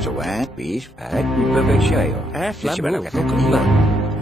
Joanne, Bish, Pat, Bebekşayo. Afla ben okula.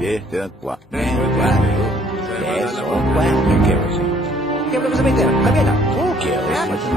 Lehten kwa. Ben kwa. Yes, o kwa. Kevesi. Kevesi beder. Kabela. O kevesi.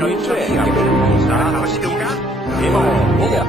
No intre. Daha havaşı da uga. Emo. Oga.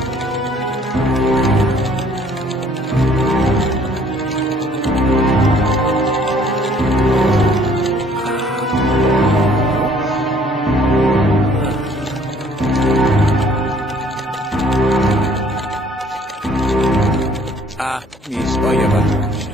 a mi swoje wartości.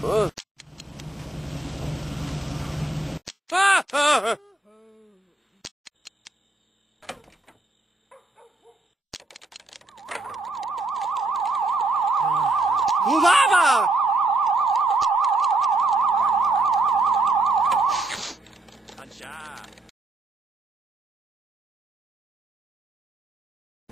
Oh! Lava!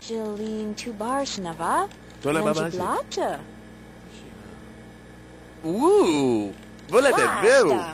Jeline Tubarshnava. Tola babasi. Blata. Uh! Volete vero?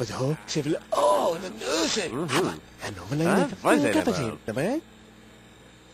kapatid. Sivil, oh, na nöse. Ano man lang yun, kapatid. Naman?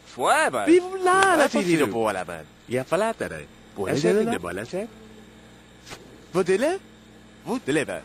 Fueba. Di mo na natin dito po wala man. Ya pala tayo. Pwede na lang. Wala siya. Vodele? Vodele ba?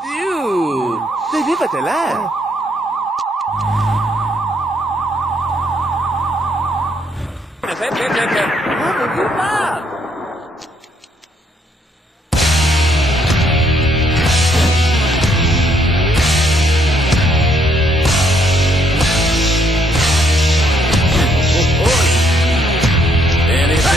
Ew! Sige pa tala! Ano?